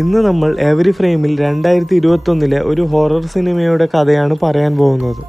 ഇന്ന് നമ്മൾ എവരി ഫ്രെയിമിൽ രണ്ടായിരത്തി ഇരുപത്തൊന്നിലെ ഒരു ഹൊറർ സിനിമയുടെ കഥയാണ് പറയാൻ പോകുന്നത്.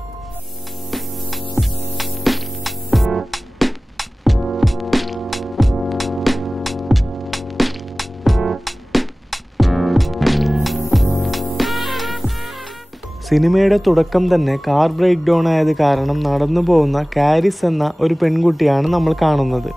സിനിമയുടെ തുടക്കം തന്നെ കാർ ബ്രേക്ക് ഡൗൺ ആയത് കാരണം നടന്നു പോകുന്ന കാരിസ് എന്ന ഒരു പെൺകുട്ടിയാണ് നമ്മൾ കാണുന്നത്.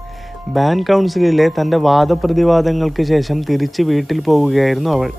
ബാൻ കൗൺസിലിലെ തന്റെ വാദപ്രതിവാദങ്ങൾക്ക് ശേഷം തിരിച്ച് വീട്ടിൽ പോവുകയായിരുന്നു അവൾ.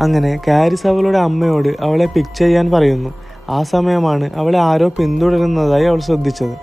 അങ്ങനെ കാരിസ് അവളുടെ അമ്മയോട് അവളെ പിക്ക് ചെയ്യാൻ പറയുന്നു. ആ സമയമാണ് അവളെ ആരോ പിന്തുടരുന്നതായി അവൾ ശ്രദ്ധിച്ചത്.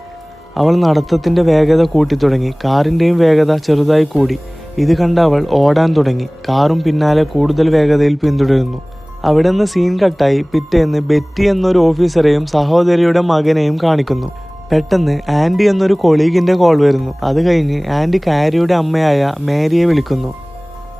അവൾ നടത്തത്തിന്റെ വേഗത കൂട്ടി തുടങ്ങി കാറിന്റെയും വേഗത ചെറുതായി കൂടി. ഇത് കണ്ട അവൾ ഓടാൻ തുടങ്ങി. കാറും പിന്നാലെ കൂടുതൽ വേഗതയിൽ പിന്തുടരുന്നു. അവിടെ നിന്ന് സീൻ കട്ടായി. പിറ്റേന്ന് ബെറ്റി എന്നൊരു ഓഫീസറെയും സഹോദരിയുടെ മകനെയും കാണിക്കുന്നു. പെട്ടെന്ന് ആന്റി എന്നൊരു കൊളീഗിന്റെ കോൾ വരുന്നു. അത് കഴിഞ്ഞ് ആന്റി കാരിയുടെ അമ്മയായ മേരിയെ വിളിക്കുന്നു.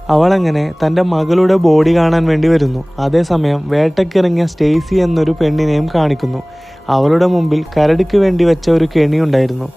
അവളങ്ങനെ തന്റെ മകളുടെ ബോഡി കാണാൻ വേണ്ടി വരുന്നു. അതേസമയം വേട്ടക്കിറങ്ങിയ സ്റ്റേസി എന്നൊരു പെണ്ണിനെയും കാണിക്കുന്നു. അവളുടെ മുമ്പിൽ കരടിക്ക് വേണ്ടി വെച്ച ഒരു കെണിയുണ്ടായിരുന്നു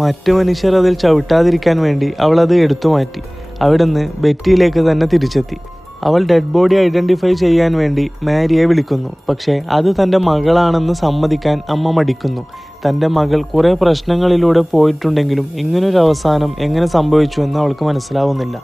മറ്റു മനുഷ്യർ അതിൽ ചവിട്ടാതിരിക്കാൻ വേണ്ടി അവളത് എടുത്തു മാറ്റി അവിടുന്ന് ബെറ്റിയിലേക്ക് തന്നെ തിരിച്ചെത്തി. അവൾ ഡെഡ് ബോഡി ഐഡന്റിഫൈ ചെയ്യാൻ വേണ്ടി മാരിയെ വിളിക്കുന്നു. പക്ഷേ അത് തന്റെ മകളാണെന്ന് സമ്മതിക്കാൻ അമ്മ മടിക്കുന്നു. തന്റെ മകൾ കുറേ പ്രശ്നങ്ങളിലൂടെ പോയിട്ടുണ്ടെങ്കിലും ഇങ്ങനൊരു അവസാനം എങ്ങനെ സംഭവിച്ചുവെന്ന് അവൾക്ക് മനസ്സിലാവുന്നില്ല.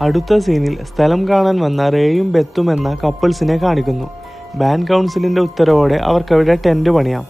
അടുത്ത സീനിൽ സ്ഥലം കാണാൻ വന്ന റേയും ബെത്തും എന്ന കപ്പിൾസിനെ കാണിക്കുന്നു. ബാൻ കൗൺസിലിന്റെ ഉത്തരവോടെ അവർക്കവിടെ ടെന്റ് പണിയാം.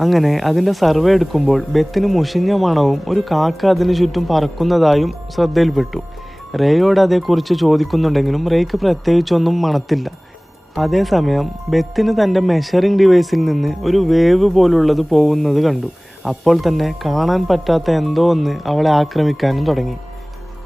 അങ്ങനെ അതിന്റെ സർവേ എടുക്കുമ്പോൾ ബെത്തിന് മുഷിഞ്ഞ മണവും ഒരു കാക്ക അതിനു ചുറ്റും പറക്കുന്നതായും ശ്രദ്ധയിൽപ്പെട്ടു. റേയോട് അതേക്കുറിച്ച് ചോദിക്കുന്നുണ്ടെങ്കിലും റേക്ക് പ്രത്യേകിച്ചൊന്നും മണത്തില്ല. അതേസമയം ബെത്തിന് തന്റെ മെഷറിംഗ് ഡിവൈസിൽ നിന്ന് ഒരു വേവ് പോലുള്ളത് പോകുന്നത് കണ്ടു. അപ്പോൾ തന്നെ കാണാൻ പറ്റാത്ത എന്തോ ഒന്ന് അവളെ ആക്രമിക്കാനും തുടങ്ങി.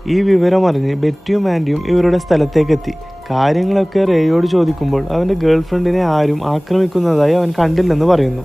ഈ വിവരമറിഞ്ഞ് ബെറ്റിയും ആന്റിയും ഇവരുടെ സ്ഥലത്തേക്കെത്തി. കാര്യങ്ങളൊക്കെ റേയോട് ചോദിക്കുമ്പോൾ അവന്റെ ഗേൾഫ്രണ്ടിനെ ആരും ആക്രമിക്കുന്നതായി അവൻ കണ്ടില്ലെന്ന് പറയുന്നു.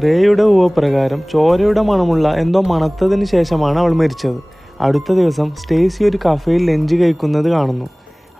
റേയുടെ ഊഹപ്രകാരം ചോരയുടെ മണമുള്ള എന്തോ മണത്തതിന് ശേഷമാണ് അവൾ മരിച്ചത്. അടുത്ത ദിവസം സ്റ്റേസി ഒരു കഫേയിൽ ലഞ്ച് കഴിക്കുന്നത് കാണുന്നു.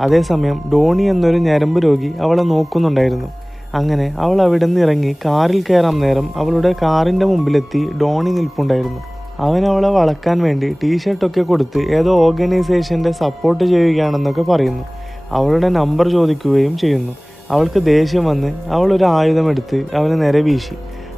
അതേസമയം ഡോണി എന്നൊരു ഞരമ്പ് രോഗി അവളെ നോക്കുന്നുണ്ടായിരുന്നു. അങ്ങനെ അവൾ അവിടെ നിന്ന് ഇറങ്ങി കാറിൽ കയറാൻ നേരം അവളുടെ കാറിന്റെ മുമ്പിലെത്തി ഡോണി നിൽപ്പുണ്ടായിരുന്നു. അവൻ അവളെ വളക്കാൻ വേണ്ടി ടീഷർട്ടൊക്കെ കൊടുത്ത് ഏതോ ഓർഗനൈസേഷന്റെ സപ്പോർട്ട് ചെയ്യുകയാണെന്നൊക്കെ പറയുന്നു. അവളുടെ നമ്പർ ചോദിക്കുകയും ചെയ്യുന്നു. അവൾക്ക് ദേഷ്യം വന്ന് അവൾ ഒരു ആയുധമെടുത്ത് അവനെ നേരെ വീശി.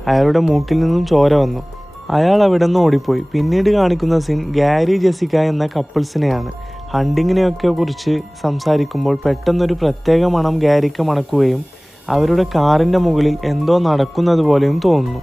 അയാളുടെ മൂക്കിൽ നിന്നും ചോര വന്നു. അയാൾ അവിടെ നിന്ന് ഓടിപ്പോയി. പിന്നീട് കാണിക്കുന്ന സീൻ ഗാരി ജെസിക്ക എന്ന കപ്പിൾസിനെയാണ്. ഹണ്ടിങ്ങിനെയൊക്കെ കുറിച്ച് സംസാരിക്കുമ്പോൾ പെട്ടെന്നൊരു പ്രത്യേക മണം ഗാരിക്ക് മണക്കുകയും അവരുടെ കാറിന്റെ മുകളിൽ എന്തോ നടക്കുന്നത് പോലെയും തോന്നുന്നു.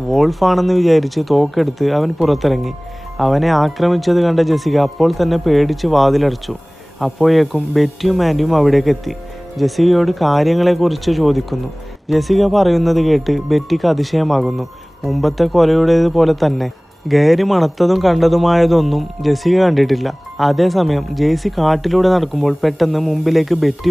വോൾഫാണെന്ന് വിചാരിച്ച് തോക്കെടുത്ത് അവൻ പുറത്തിറങ്ങി. അവനെ ആക്രമിച്ചത് കണ്ട ജെസിക അപ്പോൾ തന്നെ പേടിച്ച് വാതിലടച്ചു. അപ്പോഴേക്കും ബെറ്റിയും ആന്റിയും അവിടേക്ക് എത്തി. ജെസികയോട് കാര്യങ്ങളെക്കുറിച്ച് ചോദിക്കുന്നു. ജെസിക പറയുന്നത് കേട്ട് ബെറ്റിക്ക് അതിശയമാകുന്നു. മുമ്പത്തെ കൊലയുടേത് പോലെ തന്നെ ഗേരി മണത്തതും കണ്ടതുമായതൊന്നും ജെസിക കണ്ടിട്ടില്ല. അതേസമയം ജെയ്സി കാട്ടിലൂടെ നടക്കുമ്പോൾ പെട്ടെന്ന് മുമ്പിലേക്ക് ബെറ്റി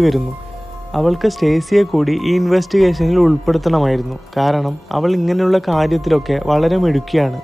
വരുന്നു. അവൾക്ക് സ്റ്റേസിയെ കൂടി ഈ ഇൻവെസ്റ്റിഗേഷനിൽ ഉൾപ്പെടുത്തണമായിരുന്നു. കാരണം അവൾ ഇങ്ങനെയുള്ള കാര്യത്തിലൊക്കെ വളരെ മിടുക്കിയാണ്.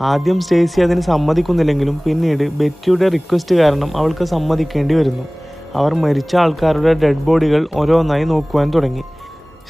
ആദ്യം സ്റ്റേസി അതിന് സമ്മതിക്കുന്നില്ലെങ്കിലും പിന്നീട് ബെറ്റിയുടെ റിക്വസ്റ്റ് കാരണം അവൾക്ക് സമ്മതിക്കേണ്ടി വരുന്നു. അവർ മരിച്ച ആൾക്കാരുടെ ഡെഡ് ബോഡികൾ ഓരോന്നായി നോക്കുവാൻ തുടങ്ങി.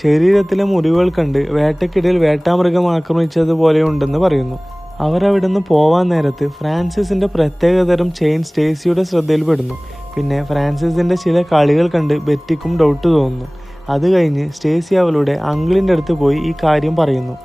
ശരീരത്തിലെ മുറിവുകൾ കണ്ട് വേട്ടയ്ക്കിടയിൽ വേട്ടാമൃഗം ആക്രമിച്ചതുപോലെയുണ്ടെന്ന് പറയുന്നു. അവരവിടുന്ന് പോവാൻ നേരത്ത് ഫ്രാൻസിസിന്റെ പ്രത്യേകതരം ചെയിൻ സ്റ്റേസിയുടെ ശ്രദ്ധയിൽപ്പെടുന്നു. പിന്നെ ഫ്രാൻസിസിന്റെ ചില കളികൾ കണ്ട് ബെറ്റിക്കും ഡൗട്ട് തോന്നുന്നു. അത് കഴിഞ്ഞ് സ്റ്റേസി അവളുടെ അങ്കിളിന്റെ അടുത്ത് പോയി ഈ കാര്യം പറയുന്നു.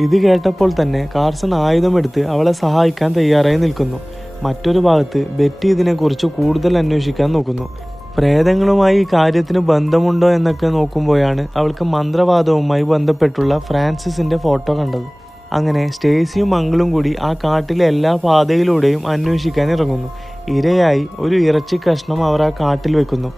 ഇത് കേട്ടപ്പോൾ തന്നെ കാർസൺ ആയുധമെടുത്ത് അവളെ സഹായിക്കാൻ തയ്യാറായി നിൽക്കുന്നു. മറ്റൊരു ഭാഗത്ത് ബെറ്റി ഇതിനെക്കുറിച്ച് കൂടുതൽ അന്വേഷിക്കാൻ നോക്കുന്നു. പ്രേതങ്ങളുമായി ഈ കാര്യത്തിന് ബന്ധമുണ്ടോ എന്നൊക്കെ നോക്കുമ്പോഴാണ് അവൾക്ക് മന്ത്രവാദവുമായി ബന്ധപ്പെട്ടുള്ള ഫ്രാൻസിസിന്റെ ഫോട്ടോ കണ്ടത്. അങ്ങനെ സ്റ്റേസിയും മംഗളും കൂടി ആ കാട്ടിലെ എല്ലാ പാതയിലൂടെയും അന്വേഷിക്കാൻ ഇറങ്ങുന്നു. ഇരയായി ഒരു ഇറച്ചി കഷ്ണം അവർ ആ കാട്ടിൽ വെക്കുന്നു.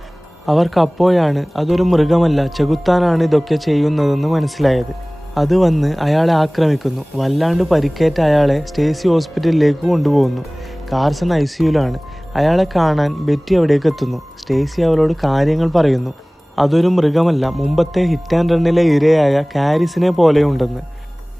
അവർക്ക് അപ്പോഴാണ് അതൊരു മൃഗമല്ല ചെകുത്താനാണ് ഇതൊക്കെ ചെയ്യുന്നതെന്ന് മനസ്സിലായത്. അത് വന്ന് അയാളെ ആക്രമിക്കുന്നു. വല്ലാണ്ട് പരിക്കേറ്റ അയാളെ സ്റ്റേസി ഹോസ്പിറ്റലിലേക്ക് കൊണ്ടുപോകുന്നു. കാർസൺ ഐ സിയുലാണ് അയാളെ കാണാൻ ബെറ്റി അവിടേക്ക് എത്തുന്നു. സ്റ്റേസി അവളോട് കാര്യങ്ങൾ പറയുന്നു. അതൊരു മൃഗമല്ല മുമ്പത്തെ ഹിറ്റ് ആൻഡ് റണ്ണിലെ ഇരയായ കാരിസിനെ പോലെയുണ്ടെന്ന്.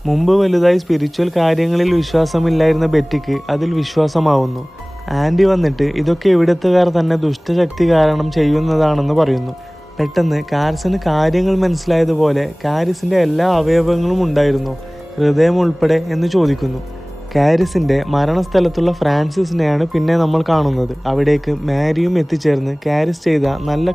മുമ്പ് വലുതായി സ്പിരിച്വൽ കാര്യങ്ങളിൽ വിശ്വാസമില്ലായിരുന്ന ബെറ്റിക്ക് അതിൽ വിശ്വാസമാവുന്നു. ആന്റി വന്നിട്ട് ഇതൊക്കെ ഇവിടുത്തുകാർ തന്നെ ദുഷ്ടശക്തി കാരണം ചെയ്യുന്നതാണെന്ന് പറയുന്നു. പെട്ടെന്ന് കാരിസിന് കാര്യങ്ങൾ മനസ്സിലായതുപോലെ കാരിസിന്റെ എല്ലാ അവയവങ്ങളും ഉണ്ടായിരുന്നു. ഹൃദയം ഉൾപ്പെടെ എന്ന് ചോദിക്കുന്നു. കാരിസിന്റെ മരണസ്ഥലത്തുള്ള ഫ്രാൻസിസിനെയാണ് പിന്നെ നമ്മൾ കാണുന്നത്. അവിടേക്ക് മാരിയും എത്തിച്ചേർന്ന് കാരിസ് ചെയ്ത നല്ല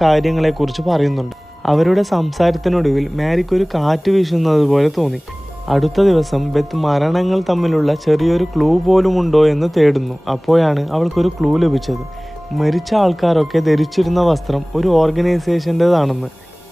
കാര്യങ്ങളെക്കുറിച്ച് പറയുന്നുണ്ട്. അവരുടെ സംസാരത്തിനൊടുവിൽ മാരിക്കൊരു കാറ്റ് വീശുന്നത് പോലെ തോന്നി. അടുത്ത ദിവസം ബെത്ത് മരണങ്ങൾ തമ്മിലുള്ള ചെറിയൊരു ക്ലൂ പോലും ഉണ്ടോ എന്ന് തേടുന്നു. അപ്പോഴാണ് അവൾക്കൊരു ക്ലൂ ലഭിച്ചത്. മരിച്ച ആൾക്കാരൊക്കെ ധരിച്ചിരുന്ന വസ്ത്രം ഒരു ഓർഗനൈസേഷന്റെതാണെന്ന്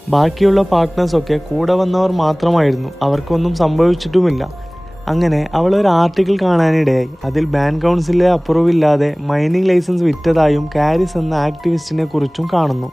ബാക്കിയുള്ള പാർട്ട്നേഴ്സൊക്കെ കൂടെ വന്നവർ മാത്രമായിരുന്നു. അവർക്കൊന്നും സംഭവിച്ചിട്ടുമില്ല. അങ്ങനെ അവൾ ഒരു ആർട്ടിക്കിൾ കാണാനിടയായി. അതിൽ ബാൻ കൗൺസിലെ അപ്രൂവ് ഇല്ലാതെ മൈനിങ് ലൈസൻസ് വിറ്റതായും കാരിസ് എന്ന ആക്ടിവിസ്റ്റിനെ കുറിച്ചും കാണുന്നു.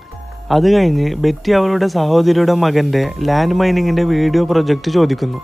അത് കഴിഞ്ഞ് ബെറ്റി അവളുടെ സഹോദരിയുടെ മകന്റെ ലാൻഡ് മൈനിങ്ങിന്റെ വീഡിയോ പ്രൊജക്റ്റ് ചോദിക്കുന്നു.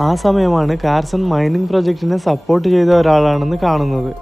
ആ സമയമാണ് കാർസൺ മൈനിങ് പ്രൊജക്റ്റിനെ സപ്പോർട്ട് ചെയ്ത ഒരാളാണെന്ന് കാണുന്നത്.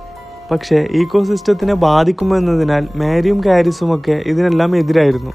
പക്ഷേ ഈക്കോസിസ്റ്റത്തിനെ ബാധിക്കുമെന്നതിനാൽ മേരിയും കാരിസുമൊക്കെ ഇതിനെല്ലാം എതിരായിരുന്നു.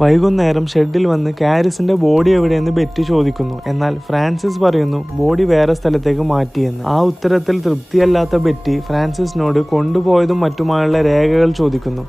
വൈകുന്നേരം ഷെഡിൽ വന്ന് കാരിസിന്റെ ബോഡി എവിടെയെന്ന് ബെറ്റി ചോദിക്കുന്നു. എന്നാൽ ഫ്രാൻസിസ് പറയുന്നു ബോഡി വേറെ സ്ഥലത്തേക്ക് മാറ്റിയെന്ന്. ആ ഉത്തരത്തിൽ തൃപ്തിയല്ലാത്ത ബെറ്റി ഫ്രാൻസിസിനോട് കൊണ്ടുപോയതും മറ്റുമായുള്ള രേഖകൾ ചോദിക്കുന്നു.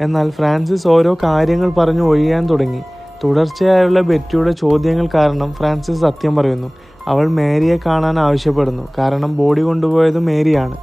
എന്നാൽ ഫ്രാൻസിസ് ഓരോ കാര്യങ്ങൾ പറഞ്ഞു ഒഴിയാൻ തുടങ്ങി. തുടർച്ചയായുള്ള ബെറ്റിയുടെ ചോദ്യങ്ങൾ കാരണം ഫ്രാൻസിസ് സത്യം പറയുന്നു അവൾ മേരിയെ കാണാൻ ആവശ്യപ്പെടുന്നു കാരണം ബോഡി കൊണ്ടുപോയത് മേരിയാണ്.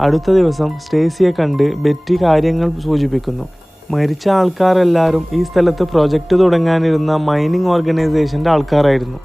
അടുത്ത ദിവസം സ്റ്റേസിയെ കണ്ട് ബെറ്റി കാര്യങ്ങൾ സൂചിപ്പിക്കുന്നു. മരിച്ച ആൾക്കാരെല്ലാവരും ഈ സ്ഥലത്ത് പ്രൊജക്റ്റ് തുടങ്ങാനിരുന്ന മൈനിങ് ഓർഗനൈസേഷന്റെ ആൾക്കാരായിരുന്നു.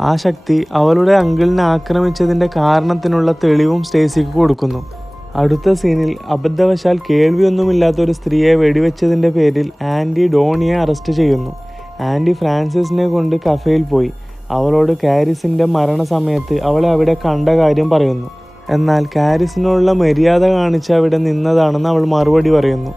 ആ ശക്തി അവളുടെ അങ്കിളിനെ ആക്രമിച്ചതിന്റെ കാരണത്തിനുള്ള തെളിവും സ്റ്റേസിക്ക് കൊടുക്കുന്നു. അടുത്ത സീനിൽ അബദ്ധവശാൽ കേൾവിയൊന്നുമില്ലാത്ത ഒരു സ്ത്രീയെ വെടിവെച്ചതിന്റെ പേരിൽ ആന്റി ഡോണിയെ അറസ്റ്റ് ചെയ്യുന്നു. ആന്റി ഫ്രാൻസിസിനെ കൊണ്ട് കഫേയിൽ പോയി. അവളോട് കാരിസിന്റെ മരണസമയത്ത് അവളെ അവിടെ കണ്ട കാര്യം പറയുന്നു. എന്നാൽ കാരിസിനോടുള്ള മര്യാദ കാണിച്ച് അവിടെ നിന്നതാണെന്ന് അവൾ മറുപടി പറയുന്നു.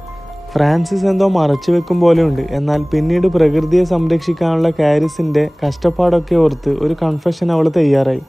ഫ്രാൻസിസ് എന്തോ മറച്ചു വെക്കും പോലെയുണ്ട്. എന്നാൽ പിന്നീട് പ്രകൃതിയെ സംരക്ഷിക്കാനുള്ള കാരിസിന്റെ കഷ്ടപ്പാടൊക്കെ ഓർത്ത് ഒരു കൺഫെഷൻ അവൾ തയ്യാറായി.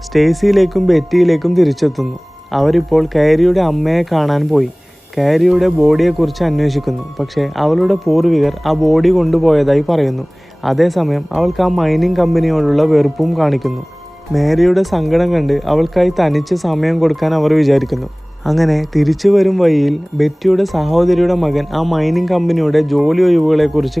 സ്റ്റേസിയിലേക്കും ബെറ്റിയിലേക്കും തിരിച്ചെത്തുന്നു. അവരിപ്പോൾ കാരിയുടെ അമ്മയെ കാണാൻ പോയി. കാരിയുടെ ബോഡിയെക്കുറിച്ച് അന്വേഷിക്കുന്നു. പക്ഷേ അവളുടെ പൂർവികർ ആ ബോഡി കൊണ്ടുപോയതായി പറയുന്നു. അതേസമയം അവൾക്ക് ആ മൈനിങ് കമ്പനിയോടുള്ള വെറുപ്പും കാണിക്കുന്നു. മേരിയുടെ സങ്കടം കണ്ട് അവൾക്കായി തനിച്ച് സമയം കൊടുക്കാൻ അവർ വിചാരിക്കുന്നു. അങ്ങനെ തിരിച്ചു വരും വഴിയിൽ ബെറ്റിയുടെ സഹോദരിയുടെ മകൻ ആ മൈനിങ് കമ്പനിയുടെ ജോലി ഒഴിവുകളെക്കുറിച്ച്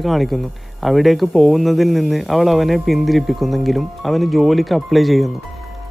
കാണിക്കുന്നു. അവിടേക്ക് പോകുന്നതിൽ നിന്ന് അവൾ അവനെ പിന്തിരിപ്പിക്കുന്നെങ്കിലും അവന് ജോലിക്ക് അപ്ലൈ ചെയ്യുന്നു.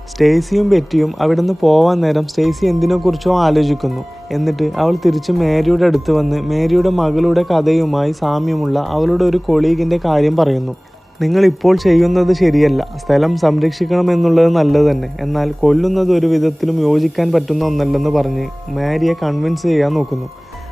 സ്റ്റേസിയും ബെറ്റിയും അവിടെ നിന്ന് പോവാൻ നേരം സ്റ്റേസി എന്തിനെക്കുറിച്ചോ ആലോചിക്കുന്നു. എന്നിട്ട് അവൾ തിരിച്ച് മേരിയുടെ അടുത്ത് വന്ന് മേരിയുടെ മകളുടെ കഥയുമായി സാമ്യമുള്ള അവളുടെ ഒരു കൊളീഗിന്റെ കാര്യം പറയുന്നു. നിങ്ങൾ ഇപ്പോൾ ചെയ്യുന്നത് ശരിയല്ല. സ്ഥലം സംരക്ഷിക്കണം എന്നുള്ളത് നല്ലത് തന്നെ എന്നാൽ കൊല്ലുന്നത് ഒരു വിധത്തിലും യോജിക്കാൻ പറ്റുന്ന ഒന്നല്ലെന്ന് പറഞ്ഞ് മാരിയെ കൺവിൻസ് ചെയ്യാൻ നോക്കുന്നു.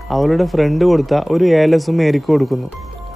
അവളുടെ ഫ്രണ്ട് കൊടുത്ത ഒരു ഏലസും മേരിക്ക് കൊടുക്കുന്നു.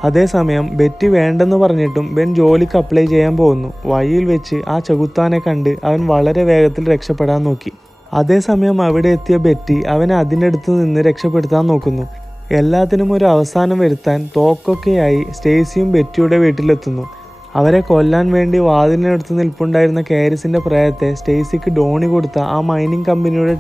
അതേസമയം ബെറ്റി വേണ്ടെന്ന് പറഞ്ഞിട്ടും ബെൻ ജോലിക്ക് അപ്ലൈ ചെയ്യാൻ പോകുന്നു. വഴിയിൽ വെച്ച് ആ ചെകുത്താനെ കണ്ട് അവൻ വളരെ വേഗത്തിൽ രക്ഷപ്പെടാൻ നോക്കി. അതേസമയം അവിടെ എത്തിയ ബെറ്റി അവനെ അതിനടുത്ത് നിന്ന് രക്ഷപ്പെടുത്താൻ നോക്കുന്നു. എല്ലാത്തിനും ഒരു അവസാനം വരുത്താൻ തോക്കൊക്കെയായി സ്റ്റേസിയും ബെറ്റിയുടെ വീട്ടിലെത്തുന്നു. അവരെ കൊല്ലാൻ വേണ്ടി വാതിലിനടുത്ത് നിൽപ്പുണ്ടായിരുന്ന കാരിസിന്റെ പ്രായത്തെ സ്റ്റേസിക്ക് ഡോണി കൊടുത്ത ആ മൈനിങ് കമ്പനിയുടെ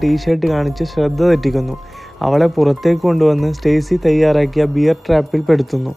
ടീഷർട്ട് കാണിച്ച് ശ്രദ്ധ തെറ്റിക്കുന്നു. അവളെ പുറത്തേക്ക് കൊണ്ടുവന്ന് സ്റ്റേസി തയ്യാറാക്കിയ ബിയർ ട്രാപ്പിൽ പെടുത്തുന്നു.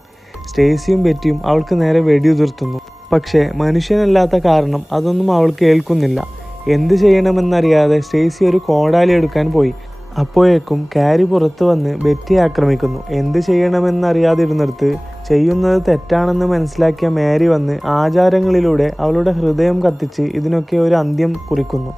സ്റ്റേസിയും ബെറ്റിയും അവൾക്ക് നേരെ വെടിയുതിർത്തുന്നു. പക്ഷേ മനുഷ്യനല്ലാത്ത കാരണം അതൊന്നും അവൾ കേൾക്കുന്നില്ല. എന്ത് ചെയ്യണമെന്നറിയാതെ സ്റ്റേസി ഒരു കോടാലി എടുക്കാൻ പോയി. അപ്പോഴേക്കും കാരി പുറത്തു വന്ന് ബെറ്റി ആക്രമിക്കുന്നു. എന്ത് ചെയ്യണമെന്നറിയാതിരുന്നിടത്ത് ചെയ്യുന്നത് തെറ്റാണെന്ന് മനസ്സിലാക്കിയ മാരി വന്ന് ആചാരങ്ങളിലൂടെ അവളുടെ ഹൃദയം കത്തിച്ച് ഇതിനൊക്കെ ഒരു അന്ത്യം കുറിക്കുന്നു.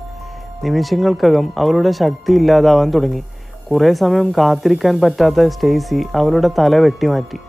നിമിഷങ്ങൾക്കകം അവളുടെ ശക്തി ഇല്ലാതാവാൻ തുടങ്ങി. കുറേ സമയം കാത്തിരിക്കാൻ പറ്റാത്ത സ്റ്റേസി അവളുടെ തല വെട്ടിമാറ്റി.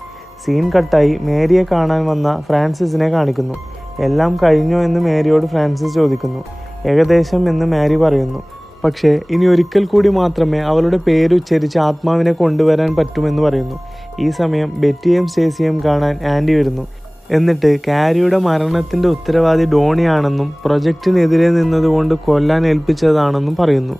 സീൻ കട്ടായി മേരിയെ കാണാൻ വന്ന ഫ്രാൻസിസിനെ കാണിക്കുന്നു. എല്ലാം കഴിഞ്ഞോ എന്ന് മേരിയോട് ഫ്രാൻസിസ് ചോദിക്കുന്നു. ഏകദേശം എന്ന് മാരി പറയുന്നു. പക്ഷേ ഇനി ഒരിക്കൽ കൂടി മാത്രമേ അവളുടെ പേര് ഉച്ചരിച്ച് ആത്മാവിനെ കൊണ്ടുവരാൻ പറ്റുമെന്ന് പറയുന്നു. ഈ സമയം ബെറ്റിയും സ്റ്റേസിയെയും കാണാൻ ആൻഡി വരുന്നു. എന്നിട്ട് കാരിയുടെ മരണത്തിന്റെ ഉത്തരവാദി ഡോണിയാണെന്നും പ്രൊജക്റ്റിനെതിരെ നിന്നതുകൊണ്ട് കൊല്ലാൻ ഏൽപ്പിച്ചതാണെന്നും പറയുന്നു.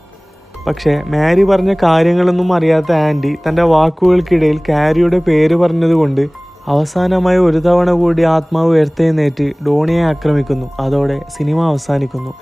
പക്ഷേ മാരി പറഞ്ഞ കാര്യങ്ങളൊന്നും അറിയാത്ത ആൻഡി തന്റെ വാക്കുകൾക്കിടയിൽ കാരിയുടെ പേര് പറഞ്ഞതുകൊണ്ട് അവസാനമായി ഒരു തവണ കൂടി ആത്മാവ് ഉയർത്തെഴുന്നേറ്റ് ഡോണിയെ ആക്രമിക്കുന്നു. അതോടെ സിനിമ അവസാനിക്കുന്നു.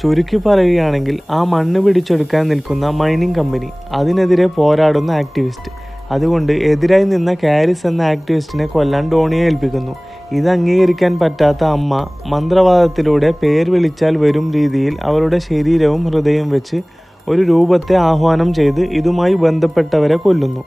ചുരുക്കി പറയുകയാണെങ്കിൽ ആ മണ്ണ് പിടിച്ചെടുക്കാൻ നിൽക്കുന്ന മൈനിങ് കമ്പനി അതിനെതിരെ പോരാടുന്ന ആക്ടിവിസ്റ്റ്. അതുകൊണ്ട് എതിരായി നിന്ന കാരിസ് എന്ന ആക്ടിവിസ്റ്റിനെ കൊല്ലാൻ ഡോണിയെ ഏൽപ്പിക്കുന്നു. ഇത് അംഗീകരിക്കാൻ പറ്റാത്ത അമ്മ മന്ത്രവാദത്തിലൂടെ പേര് വിളിച്ചാൽ വരും രീതിയിൽ അവരുടെ ശരീരവും ഹൃദയവും വെച്ച് ഒരു രൂപത്തെ ആഹ്വാനം ചെയ്ത് ഇതുമായി ബന്ധപ്പെട്ടവരെ കൊല്ലുന്നു.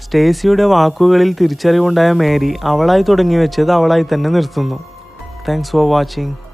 സ്റ്റേസിയുടെ വാക്കുകളിൽ തിരിച്ചറിവുണ്ടായ മേരി അവളായി തുടങ്ങി വെച്ചത് അവളായി തന്നെ നിർത്തുന്നു. Thanks for watching.